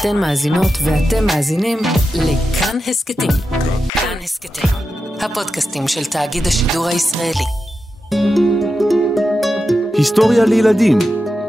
אתן מאזינות ואתם מאזינים לכאן הסכתים. כאן הסכתים, הפודקאסטים של תאגיד השידור הישראלי. היסטוריה לילדים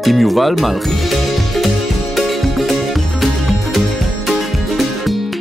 עם יובל מלכי.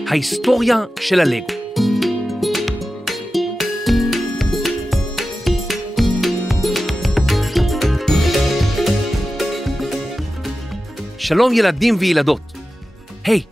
ההיסטוריה של הלגו. שלום ילדים וילדות. היי,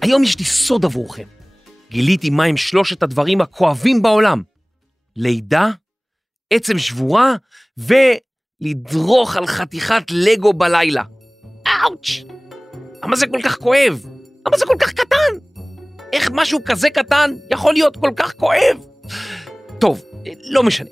היום יש לי סוד עבורכם. גיליתי מהם שלושת הדברים הכואבים בעולם. לידה, עצם שבורה ולדרוך על חתיכת לגו בלילה. אאוץ'! למה זה כל כך כואב? למה זה כל כך קטן? איך משהו כזה קטן יכול להיות כל כך כואב? טוב, לא משנה.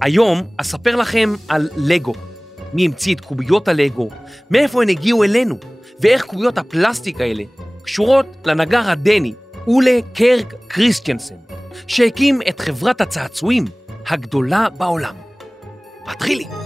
היום אספר לכם על לגו. מי המציא את קוביות הלגו, מאיפה הן הגיעו אלינו, ואיך קוביות הפלסטיק האלה קשורות לנגר הדני, אולה קרק קריסטיאנסן, שהקים את חברת הצעצועים הגדולה בעולם. מתחילים.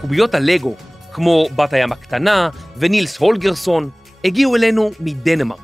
קוביות הלגו, כמו בת הים הקטנה ונילס הולגרסון, הגיעו אלינו מדנמרק.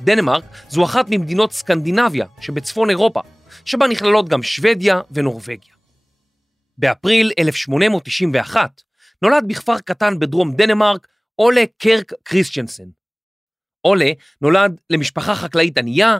דנמרק זו אחת ממדינות סקנדינביה שבצפון אירופה, שבה נכללות גם שוודיה ונורבגיה. באפריל 1891 נולד בכפר קטן בדרום דנמרק אולה קרק קריסטיאנסן. אולה נולד למשפחה חקלאית ענייה,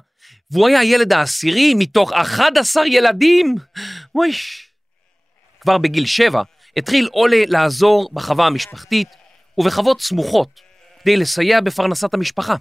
והוא היה הילד העשירי מתוך 11 ילדים. וויש. כבר בגיל שבע התחיל אולה לעזור בחווה המשפחתית ובחוות סמוכות כדי לסייע בפרנסת המשפחה.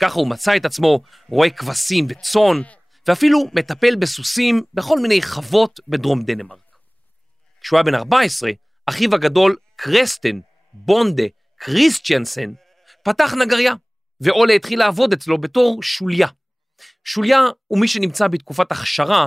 ככה הוא מצא את עצמו רואה כבשים וצאן, ואפילו מטפל בסוסים בכל מיני חוות בדרום דנמרק. כשהוא היה בן 14, אחיו הגדול קרסטן, בונדה, קריסטיאנסן, פתח נגריה, ואולה התחיל לעבוד אצלו בתור שוליה. שוליה הוא מי שנמצא בתקופת הכשרה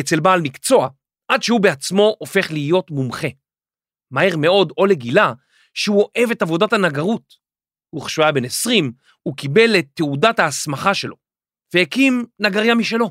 אצל בעל מקצוע, עד שהוא בעצמו הופך להיות מומחה. מהר מאוד אולה גילה שהוא אוהב את עבודת הנגרות. וכשהוא היה בן 20, הוא קיבל את תעודת ההסמכה שלו, והקים נגריה משלו.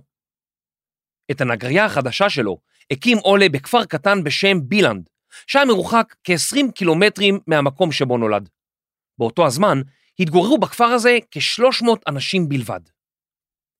את הנגריה החדשה שלו הקים אולה בכפר קטן בשם בילנד, שהיה מרוחק כ-20 קילומטרים מהמקום שבו נולד. באותו הזמן התגוררו בכפר הזה כ-300 אנשים בלבד.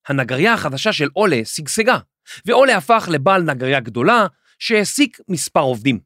הנגריה החדשה של אולה שגשגה, ואולה הפך לבעל נגריה גדולה שהעסיק מספר עובדים.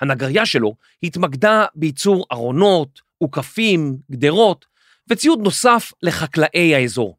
הנגריה שלו התמקדה בייצור ארונות, עוקפים, גדרות וציוד נוסף לחקלאי האזור.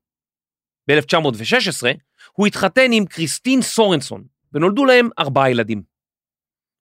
ב-1916 הוא התחתן עם קריסטין סורנסון ונולדו להם ארבעה ילדים.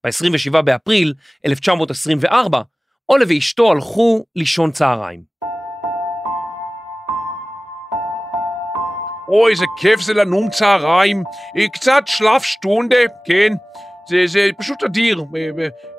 ב-27 באפריל 1924 אולה ואשתו הלכו לישון צהריים. אוי, איזה כיף זה לנום צהריים. קצת שלף שטונדה, כן. זה, זה פשוט אדיר.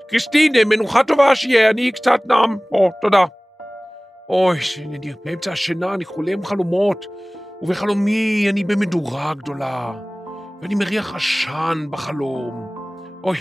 קריסטין, מנוחה טובה שיהיה, אני קצת נם. או, תודה. אוי, אני באמצע השינה, אני חולם חלומות, ובחלומי אני במדורה גדולה, ואני מריח עשן בחלום. אוי,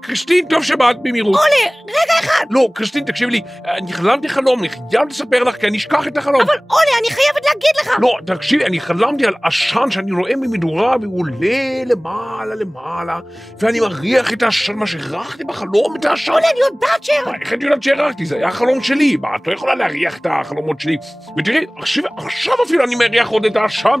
קריסטין, טוב שבאת במהירות. אולי, רגע אחד. לא, קריסטין, תקשיבי לי, אני חלמתי חלום, אני חייב לספר לך, כי אני אשכח את החלום. אבל אולי, אני חייבת להגיד לך. לא, תקשיבי, אני חלמתי על עשן שאני רואה ממדורה, והוא עולה למעלה למעלה, ואני מריח את העשן, מה שהרחתי בחלום, את העשן. אולי, אני יודעת שהרחתי. איך את יודעת שהרחתי? זה היה החלום שלי, מה, את לא יכולה להריח את החלומות שלי. ותראי, עכשיו, עכשיו אפילו אני מריח עוד את העשן,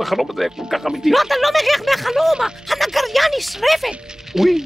החלום הזה כל כך אמיתי. לא, אתה לא מריח מהחלום, הנגריה נשרפת. אוי.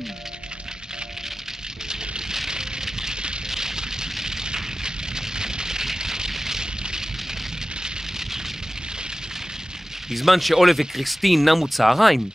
בזמן שאולה וקריסטין נמו צהריים,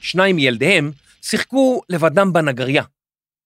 שניים מילדיהם שיחקו לבדם בנגריה,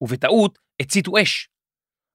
ובטעות הציתו אש.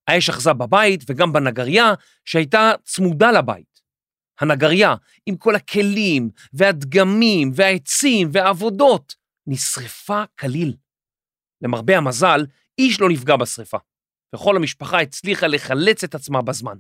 האש אחזה בבית וגם בנגריה שהייתה צמודה לבית. הנגריה, עם כל הכלים והדגמים והעצים והעבודות, נשרפה כליל. למרבה המזל, איש לא נפגע בשרפה, וכל המשפחה הצליחה לחלץ את עצמה בזמן.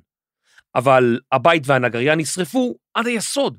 אבל הבית והנגריה נשרפו עד היסוד,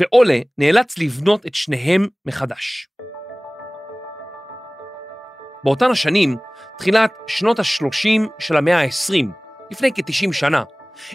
ואולה נאלץ לבנות את שניהם מחדש. באותן השנים, תחילת שנות ה-30 של המאה ה-20, לפני כ-90 שנה,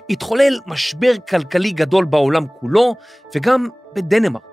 התחולל משבר כלכלי גדול בעולם כולו וגם בדנמרק.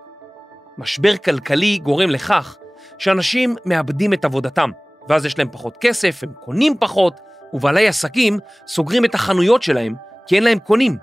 משבר כלכלי גורם לכך שאנשים מאבדים את עבודתם, ואז יש להם פחות כסף, הם קונים פחות, ובעלי עסקים סוגרים את החנויות שלהם כי אין להם קונים.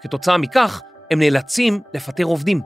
כתוצאה מכך, הם נאלצים לפטר עובדים.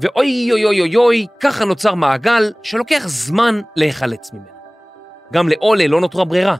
ואוי אוי אוי אוי אוי, ככה נוצר מעגל שלוקח זמן להיחלץ ממנו. גם לאולה לא נותרה ברירה.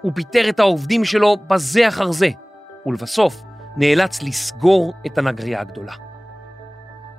הוא פיטר את העובדים שלו בזה אחר זה, ולבסוף נאלץ לסגור את הנגרייה הגדולה.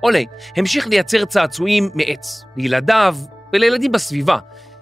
אולה המשיך לייצר צעצועים מעץ, לילדיו ולילדים בסביבה,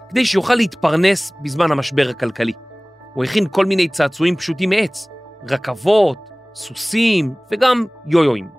כדי שיוכל להתפרנס בזמן המשבר הכלכלי. הוא הכין כל מיני צעצועים פשוטים מעץ, רכבות, סוסים וגם יויואים.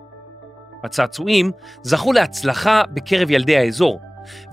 הצעצועים זכו להצלחה בקרב ילדי האזור,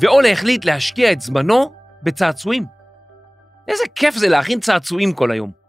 ואולה החליט להשקיע את זמנו בצעצועים. איזה כיף זה להכין צעצועים כל היום.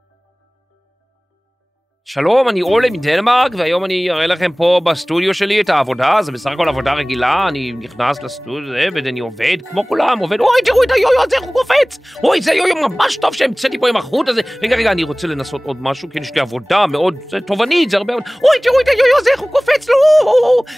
שלום, אני אולה מדנמרק, והיום אני אראה לכם פה בסטודיו שלי את העבודה, זה בסך הכל עבודה רגילה, אני נכנס לסטודיו ואני עובד כמו כולם, עובד, אוי, תראו את היו-יו הזה, איך הוא קופץ! אוי, זה יו-יו ממש טוב שהמצאתי פה עם החוט הזה. רגע, רגע, אני רוצה לנסות עוד משהו, כי יש לי עבודה מאוד זה תובענית, זה הרבה... אוי, תראו את היו-יו הזה, איך הוא קופץ לו!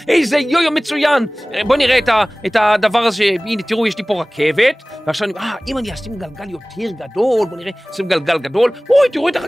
איזה יו-יו מצוין! בואו נראה את, ה, את הדבר הזה, הנה, תראו, יש לי פה רכבת, ועכשיו אני... אה, אם אני אשים גלגל יותר גדול, בואו נראה,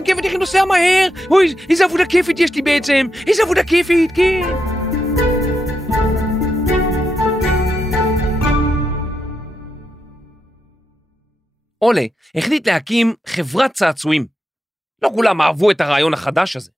הרכבת, איך היא נוסעה מהר! אוי, איזה עבודה כיפית יש לי בעצם! איזה עבודה כיפית, כן! אולה החליט להקים חברת צעצועים. לא כולם אהבו את הרעיון החדש הזה.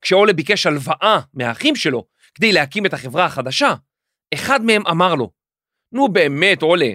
כשאולה ביקש הלוואה מהאחים שלו כדי להקים את החברה החדשה, אחד מהם אמר לו, נו באמת, אולה,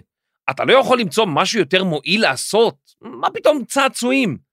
אתה לא יכול למצוא משהו יותר מועיל לעשות? מה פתאום צעצועים?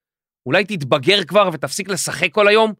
אולי תתבגר כבר ותפסיק לשחק כל היום?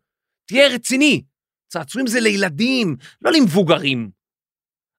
תהיה רציני, צעצועים זה לילדים, לא למבוגרים.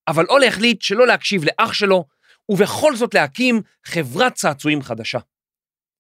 אבל אולה החליט שלא להקשיב לאח שלו, ובכל זאת להקים חברת צעצועים חדשה.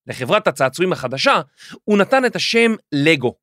לחברת הצעצועים החדשה הוא נתן את השם לגו.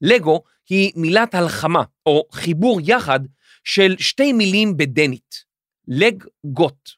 לגו היא מילת הלחמה, או חיבור יחד של שתי מילים בדנית, לג גוט,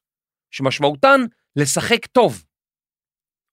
שמשמעותן לשחק טוב.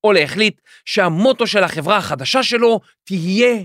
אולה החליט שהמוטו של החברה החדשה שלו תהיה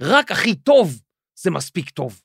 רק הכי טוב זה מספיק טוב.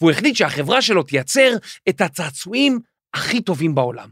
והוא החליט שהחברה שלו תייצר את הצעצועים הכי טובים בעולם.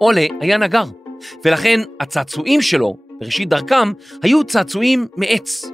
אולה היה נגר, ולכן הצעצועים שלו, בראשית דרכם, היו צעצועים מעץ.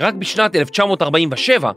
רק בשנת 1947,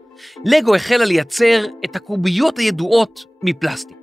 לגו החלה לייצר את הקוביות הידועות מפלסטיק.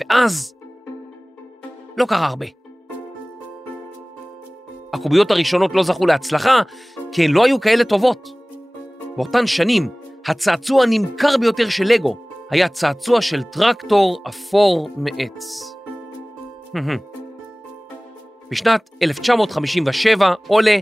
ואז לא קרה הרבה. הקוביות הראשונות לא זכו להצלחה, כי הן לא היו כאלה טובות. באותן שנים, הצעצוע הנמכר ביותר של לגו היה צעצוע של טרקטור אפור מעץ. בשנת 1957, אולה,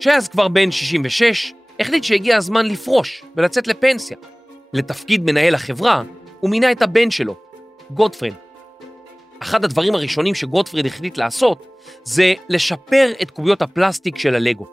שהיה אז כבר בן 66, החליט שהגיע הזמן לפרוש ולצאת לפנסיה. לתפקיד מנהל החברה, הוא מינה את הבן שלו, גודפרד. אחד הדברים הראשונים שגודפרד החליט לעשות זה לשפר את קוביות הפלסטיק של הלגו.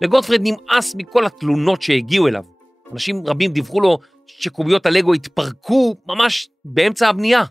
לגודפרד נמאס מכל התלונות שהגיעו אליו. אנשים רבים דיווחו לו שקוביות הלגו התפרקו ממש באמצע הבנייה.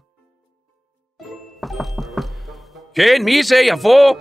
כן, מי זה? יבוא?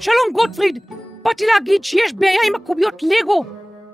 שלום גוטפריד, באתי להגיד שיש בעיה עם הקוביות לגו.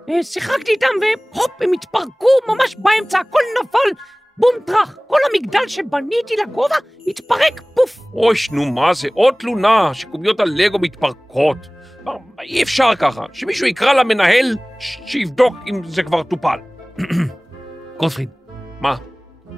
אה, שיחקתי איתם והופ, הם התפרקו ממש באמצע, הכל נפל. בום טראח, כל המגדל שבניתי לגובה התפרק, פוף. אוי, נו מה זה? עוד תלונה שקוביות הלגו מתפרקות. מה, אי אפשר ככה. שמישהו יקרא למנהל שיבדוק אם זה כבר טופל. גודפריד, מה?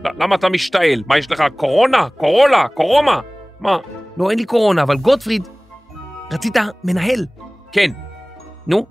למה אתה משתעל? מה יש לך? קורונה? קורולה? קורומה? מה? לא, אין לי קורונה, אבל גודפריד, רצית מנהל. כן. נו,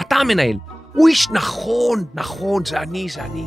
אתה המנהל. הוא איש נכון, נכון, זה אני, זה אני.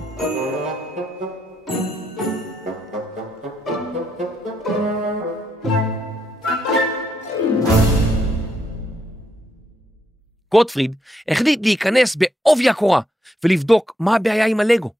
גוטפריד החליט להיכנס בעובי הקורה ולבדוק מה הבעיה עם הלגו.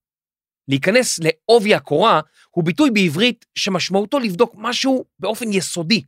להיכנס לעובי הקורה הוא ביטוי בעברית שמשמעותו לבדוק משהו באופן יסודי,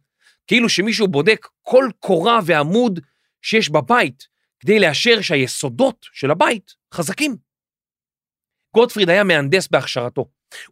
כאילו שמישהו בודק כל קורה ועמוד שיש בבית כדי לאשר שהיסודות של הבית חזקים. גוטפריד היה מהנדס בהכשרתו.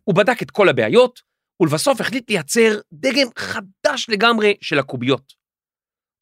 הוא בדק את כל הבעיות, ולבסוף החליט לייצר דגם חדש לגמרי של הקוביות.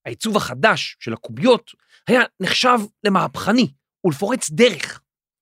העיצוב החדש של הקוביות היה נחשב למהפכני ולפורץ דרך,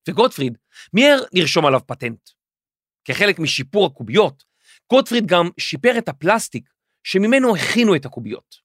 וגוטפריד מיהר לרשום עליו פטנט. כחלק משיפור הקוביות, גוטפריד גם שיפר את הפלסטיק שממנו הכינו את הקוביות.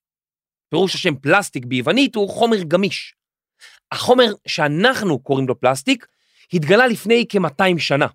פירוש השם פלסטיק ביוונית הוא חומר גמיש. החומר שאנחנו קוראים לו פלסטיק התגלה לפני כ-200 שנה,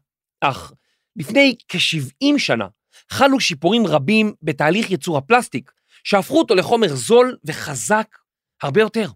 אך לפני כ-70 שנה חלו שיפורים רבים בתהליך ייצור הפלסטיק, שהפכו אותו לחומר זול וחזק הרבה יותר.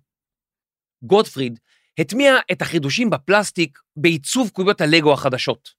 גוטפריד הטמיע את החידושים בפלסטיק בעיצוב קוביות הלגו החדשות.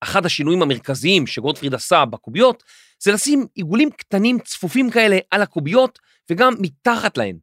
אחד השינויים המרכזיים שגוטפריד עשה בקוביות זה לשים עיגולים קטנים צפופים כאלה על הקוביות וגם מתחת להן.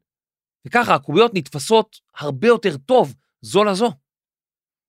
וככה הקוביות נתפסות הרבה יותר טוב זו לזו.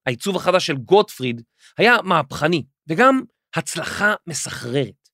העיצוב החדש של גוטפריד היה מהפכני וגם הצלחה מסחררת.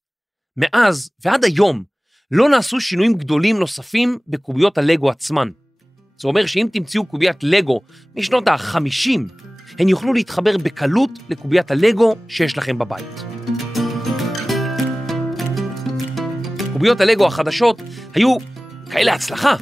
מאז ועד היום לא נעשו שינויים גדולים נוספים בקוביות הלגו עצמן. זה אומר שאם תמצאו קוביית לגו משנות ה-50, הן יוכלו להתחבר בקלות לקוביית הלגו שיש לכם בבית. קוביות הלגו החדשות היו כאלה הצלחה,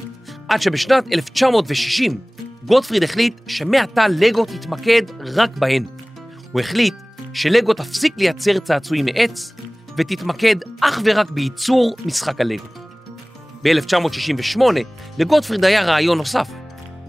עד שבשנת 1960 גוטפריד החליט שמעתה לגו תתמקד רק בהן. הוא החליט שלגו תפסיק לייצר צעצועים מעץ ותתמקד אך ורק בייצור משחק הלגו. ב-1968 לגוטפריד היה רעיון נוסף,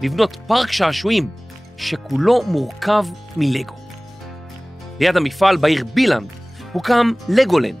לבנות פארק שעשועים שכולו מורכב מלגו. ליד המפעל בעיר בילנד הוקם לגולנד,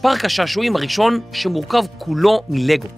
פארק השעשועים הראשון שמורכב כולו מלגו.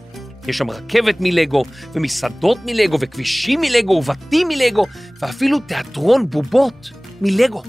יש שם רכבת מלגו, ומסעדות מלגו, וכבישים מלגו, ובתים מלגו, ואפילו תיאטרון בובות מלגו.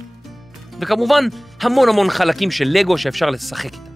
וכמובן, המון המון חלקים של לגו שאפשר לשחק איתם.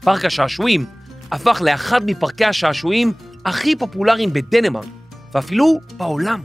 פארק השעשועים הפך לאחד מפארקי השעשועים הכי פופולריים בדנמרק, ואפילו בעולם.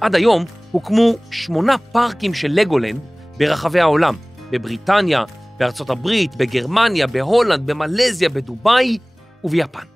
עד היום הוקמו שמונה פארקים של לגולנד ברחבי העולם, בבריטניה, בארצות הברית, בגרמניה, בהולנד, במלזיה, בדובאי וביפן.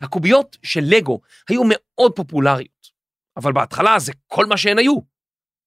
הקוביות של לגו היו מאוד פופולריות, אבל בהתחלה זה כל מה שהן היו,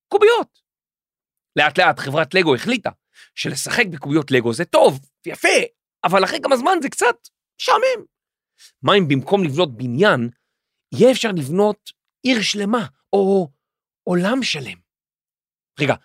קוביות. לאט לאט חברת לגו החליטה שלשחק בקוביות לגו זה טוב ויפה, אבל אחרי כמה זמן זה קצת משעמם. מה אם במקום לבנות בניין, יהיה אפשר לבנות עיר שלמה או עולם שלם? רגע,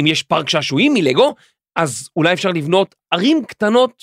אם יש פארק שעשועים מלגו, אז אולי אפשר לבנות ערים קטנות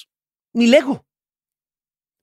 מלגו.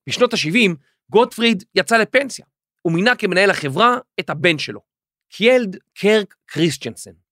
בשנות ה-70 גוטפריד יצא לפנסיה. הוא מינה כמנהל החברה את הבן שלו, קיילד קירק קריסטיאנסן.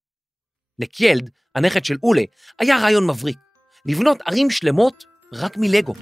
לקיילד, הנכד של אולה, היה רעיון מבריק, לבנות ערים שלמות רק מלגו.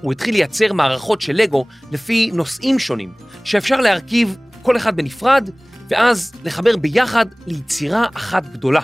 הוא התחיל לייצר מערכות של לגו לפי נושאים שונים, שאפשר להרכיב כל אחד בנפרד, ואז לחבר ביחד ליצירה אחת גדולה.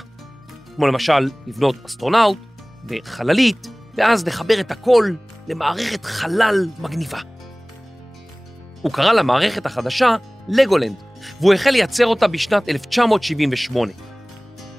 כמו למשל לבנות אסטרונאוט וחללית, ואז לחבר את הכל למערכת חלל מגניבה. הוא קרא למערכת החדשה לגולנד, והוא החל לייצר אותה בשנת 1978.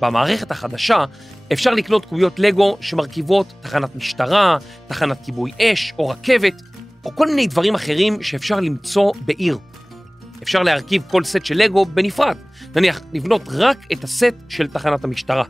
במערכת החדשה אפשר לקנות קוביות לגו שמרכיבות תחנת משטרה, תחנת כיבוי אש או רכבת, או כל מיני דברים אחרים שאפשר למצוא בעיר. אפשר להרכיב כל סט של לגו בנפרד, נניח לבנות רק את הסט של תחנת המשטרה.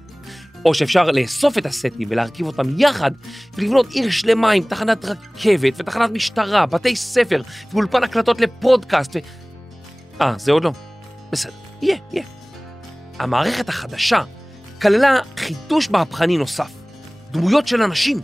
או שאפשר לאסוף את הסטים ולהרכיב אותם יחד ולבנות עיר שלמה עם תחנת רכבת ותחנת משטרה, בתי ספר ואולפן הקלטות לפודקאסט ו... אה, זה עוד לא? בסדר, יהיה, יהיה. המערכת החדשה כללה חידוש מהפכני נוסף, דמויות של אנשים.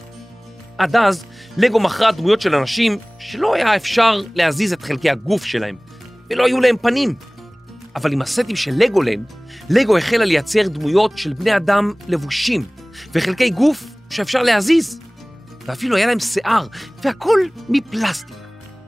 עד אז לגו מכרה דמויות של אנשים שלא היה אפשר להזיז את חלקי הגוף שלהם, ולא היו להם פנים. אבל עם הסטים של לגולנד, לגו החלה לייצר דמויות של בני אדם לבושים, וחלקי גוף שאפשר להזיז. ואפילו היה להם שיער, והכל מפלסטיק.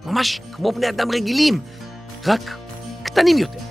ממש כמו בני אדם רגילים, רק קטנים יותר.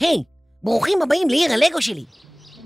היי, ברוכים הבאים לעיר הלגו שלי.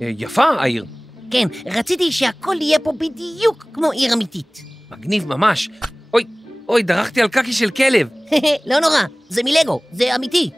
אה, יפה העיר, כן, רציתי שהכל יהיה פה בדיוק כמו עיר אמיתית. מגניב ממש. אוי, אוי, דרכתי על קקי של כלב. לא נורא, זה מלגו, זה אמיתי.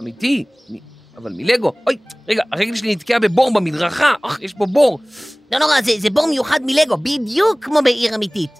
אמיתי, אבל מלגו. אוי, רגע, הרגל שלי נתקעה בבור במדרכה, אך, יש פה בור. לא נורא, זה, זה בור מיוחד מלגו, בדיוק כמו בעיר אמיתית.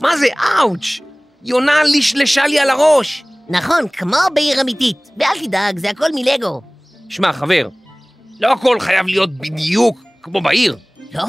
מה זה, אאוץ'? יונה לשלשה לי על הראש. נכון, כמו בעיר אמיתית. ואל תדאג, זה הכל מלגו. שמע, חבר, לא הכל חייב להיות בדיוק כמו בעיר. לא?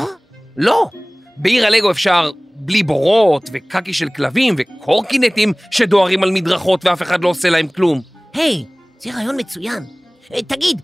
לא. בעיר הלגו אפשר בלי בורות, וקקי של כלבים, וקורקינטים שדוהרים על מדרכות ואף אחד לא עושה להם כלום. היי, זה רעיון מצוין. אה, תגיד,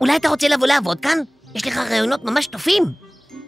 אולי אתה רוצה לבוא לעבוד כאן? יש לך רעיונות ממש טובים.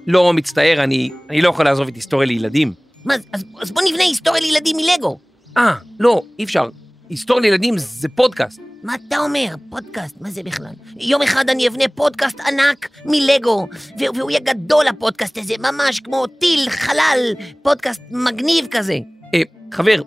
לא, מצטער, אני, אני לא יכול לעזוב את היסטוריה לילדים. מה, אז, אז בוא נבנה היסטוריה לילדים מלגו. אה, לא, אי אפשר. היסטוריה לילדים זה פודקאסט. מה אתה אומר? פודקאסט, מה זה בכלל? יום אחד אני אבנה פודקאסט ענק מלגו, והוא יהיה גדול הפודקאסט הזה, ממש כמו טיל, חלל, פודקאסט מגניב כזה. אה, חבר,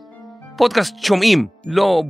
פודקאסט שומעים, לא...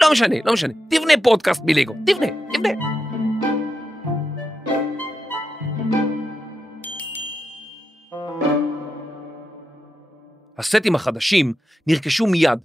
לא משנה, לא משנה. תבנה פודקאסט מלגו, תבנה, תבנה. הסטים החדשים נרכשו מיד,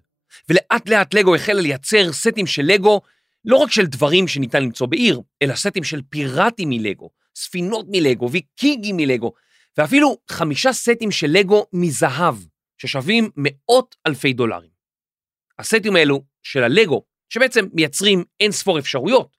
ולאט לאט לגו החלה לייצר סטים של לגו לא רק של דברים שניתן למצוא בעיר, אלא סטים של פיראטים מלגו, ספינות מלגו, ויקינגים מלגו, ואפילו חמישה סטים של לגו מזהב, ששווים מאות אלפי דולרים. הסטים האלו של הלגו, שבעצם מייצרים אין ספור אפשרויות,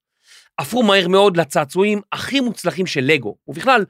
הפכו מהר מאוד לצעצועים הכי מוצלחים של לגו, ובכלל,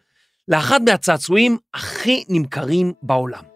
לאחד מהצעצועים הכי נמכרים בעולם.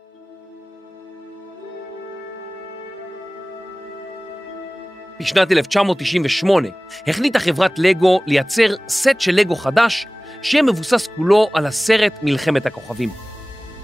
בשנת 1998 החליטה חברת לגו לייצר סט של לגו חדש שיהיה מבוסס כולו על הסרט מלחמת הכוכבים.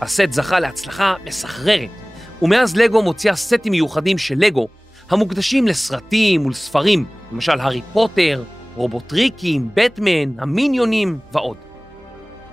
הסט זכה להצלחה מסחררת, ומאז לגו מוציאה סטים מיוחדים של לגו המוקדשים לסרטים ולספרים, למשל הארי פוטר, רובוטריקים, בטמן, המיניונים ועוד.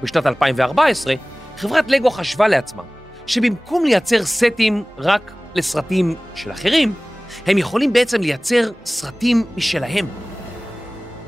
בשנת 2014 חברת לגו חשבה לעצמה שבמקום לייצר סטים רק לסרטים של אחרים, הם יכולים בעצם לייצר סרטים משלהם.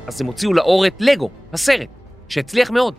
אז הם הוציאו לאור את לגו, הסרט, שהצליח מאוד.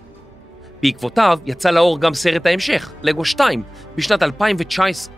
בעקבותיו יצא לאור גם סרט ההמשך, לגו 2, בשנת 2019.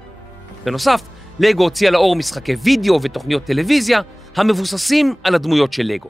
בנוסף, לגו הוציאה לאור משחקי וידאו ותוכניות טלוויזיה המבוססים על הדמויות של לגו.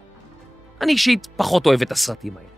אני אישית פחות אוהב את הסרטים האלה.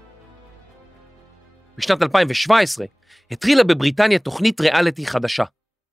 בשנת 2017 התחילה בבריטניה תוכנית ריאליטי חדשה,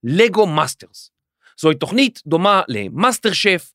לגו מאסטרס. זוהי תוכנית דומה למאסטר שף,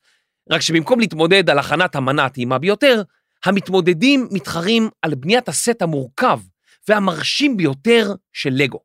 רק שבמקום להתמודד על הכנת המנה הטעימה ביותר, המתמודדים מתחרים על בניית הסט המורכב והמרשים ביותר של לגו.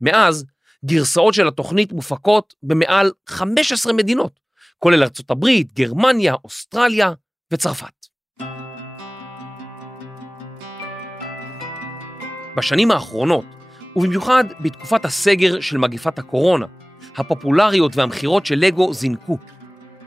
מאז, גרסאות של התוכנית מופקות במעל 15 מדינות, כולל ארצות הברית, גרמניה, אוסטרליה וצרפת. בשנים האחרונות, ובמיוחד בתקופת הסגר של מגיפת הקורונה, הפופולריות והמכירות של לגו זינקו.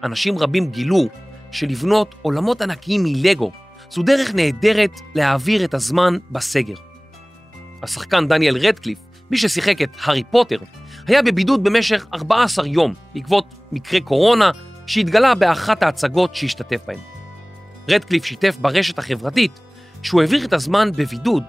אנשים רבים גילו שלבנות עולמות ענקיים מלגו זו דרך נהדרת להעביר את הזמן בסגר. השחקן דניאל רדקליף, מי ששיחק את הארי פוטר, היה בבידוד במשך 14 יום בעקבות מקרה קורונה שהתגלה באחת ההצגות שהשתתף בהן. רדקליף שיתף ברשת החברתית שהוא העביר את הזמן בבידוד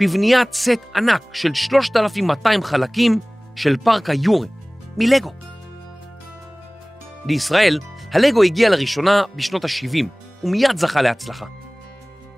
בבניית סט ענק של 3,200 חלקים של פארק היורי, מלגו. לישראל, הלגו הגיע לראשונה בשנות ה-70, ומיד זכה להצלחה.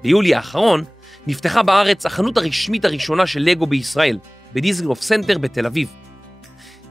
ביולי האחרון נפתחה בארץ החנות הרשמית הראשונה של לגו בישראל, בדיזנגוף סנטר בתל אביב.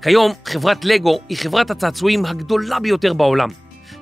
כיום חברת לגו היא חברת הצעצועים הגדולה ביותר בעולם,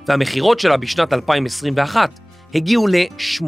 והמכירות שלה בשנת 2021 הגיעו ל-8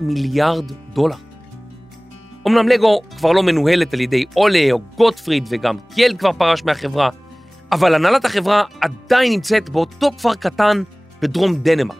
מיליארד דולר. אמנם לגו כבר לא מנוהלת על ידי אולה או גוטפריד וגם קיילד כבר פרש מהחברה, אבל הנהלת החברה עדיין נמצאת באותו כפר קטן בדרום דנמרק,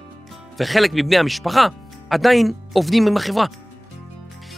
וחלק מבני המשפחה עדיין עובדים עם החברה.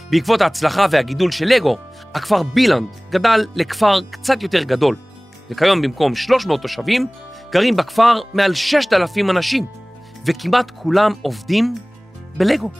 בעקבות ההצלחה והגידול של לגו, הכפר בילנד גדל לכפר קצת יותר גדול, וכיום במקום 300 תושבים, גרים בכפר מעל 6,000 אנשים, וכמעט כולם עובדים בלגו.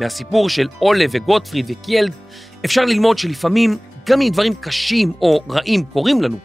מהסיפור של אולה וגוטפריד וקיילד אפשר ללמוד שלפעמים גם אם דברים קשים או רעים קורים לנו,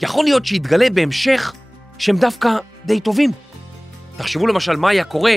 יכול להיות שיתגלה בהמשך שהם דווקא די טובים. תחשבו למשל מה היה קורה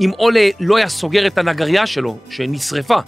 אם אולה לא היה סוגר את הנגרייה שלו, שנשרפה,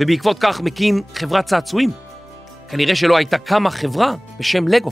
ובעקבות כך מקים חברת צעצועים. כנראה שלא הייתה קמה חברה בשם לגו.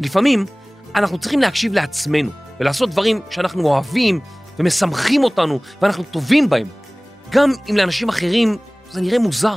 לפעמים אנחנו צריכים להקשיב לעצמנו ולעשות דברים שאנחנו אוהבים ומשמחים אותנו ואנחנו טובים בהם, גם אם לאנשים אחרים זה נראה מוזר.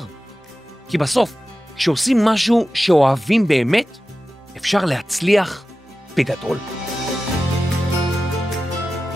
כי בסוף, כשעושים משהו שאוהבים באמת, אפשר להצליח בגדול.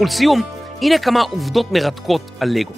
ולסיום, הנה כמה עובדות מרתקות על לגו.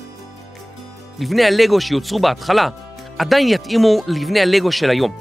לבני הלגו שיוצרו בהתחלה עדיין יתאימו לבני הלגו של היום.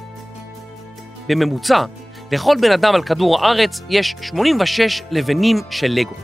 בממוצע, לכל בן אדם על כדור הארץ יש 86 לבנים של לגו.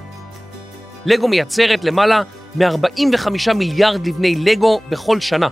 לגו מייצרת למעלה מ-45 מיליארד לבני לגו בכל שנה,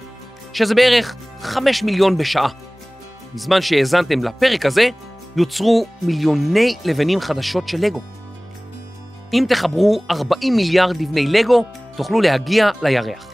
שזה בערך 5 מיליון בשעה. בזמן שהאזנתם לפרק הזה, יוצרו מיליוני לבנים חדשות של לגו. אם תחברו 40 מיליארד לבני לגו, תוכלו להגיע לירח.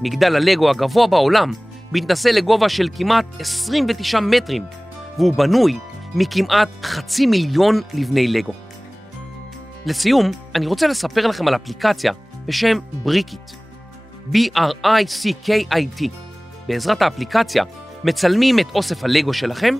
מגדל הלגו הגבוה בעולם מתנשא לגובה של כמעט 29 מטרים, והוא בנוי מכמעט חצי מיליון לבני לגו. לסיום, אני רוצה לספר לכם על אפליקציה בשם בריקיט, B-R-I-C-K-I-T. בעזרת האפליקציה מצלמים את אוסף הלגו שלכם,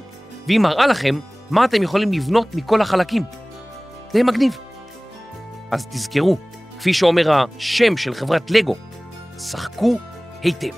והיא מראה לכם מה אתם יכולים לבנות מכל החלקים. זה מגניב. אז תזכרו, כפי שאומר השם של חברת לגו, שחקו היטב.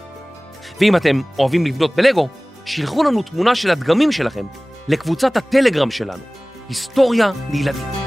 ואם אתם אוהבים לבנות בלגו, שילחו לנו תמונה של הדגמים שלכם לקבוצת הטלגרם שלנו, היסטוריה לילדים.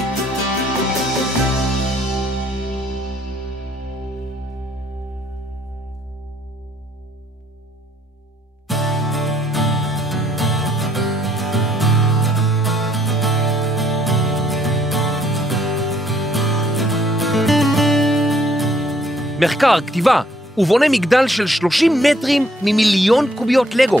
מחקר, כתיבה, ובונה מגדל של 30 מטרים ממיליון קוביות לגו.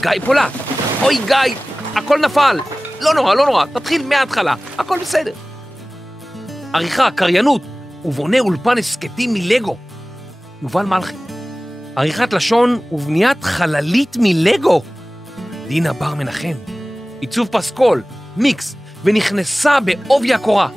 גיא פולט, אוי גיא, הכל נפל. לא נורא, לא נורא, תתחיל מההתחלה, הכל בסדר. עריכה, קריינות, ובונה אולפן הסכתים מלגו. יובל מלכי. עריכת לשון ובניית חללית מלגו. דינה בר מנחם. עיצוב פסקול, מיקס, ונכנסה בעובי הקורה.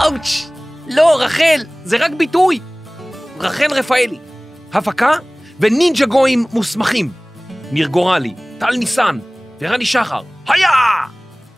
אאוץ', לא, רחל, זה רק ביטוי. רחל רפאלי. הפקה ונינג'ה גויים מוסמכים. ניר גורלי, טל ניסן ורני שחר. היה!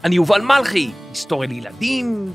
אני יובל מלכי, היסטוריה לילדים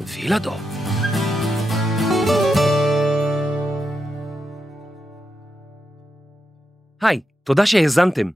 וילדות. היי, תודה שהאזנתם.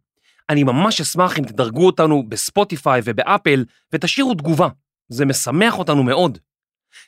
אני ממש אשמח אם תדרגו אותנו בספוטיפיי ובאפל ותשאירו תגובה. זה משמח אותנו מאוד.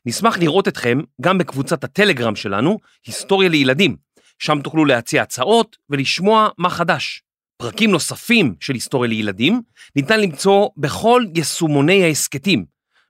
נשמח לראות אתכם גם בקבוצת הטלגרם שלנו, היסטוריה לילדים. שם תוכלו להציע הצעות ולשמוע מה חדש. פרקים נוספים של היסטוריה לילדים ניתן למצוא בכל יישומוני ההסכתים,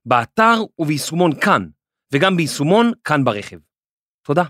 באתר וביישומון כאן, וגם ביישומון כאן ברכב. תודה.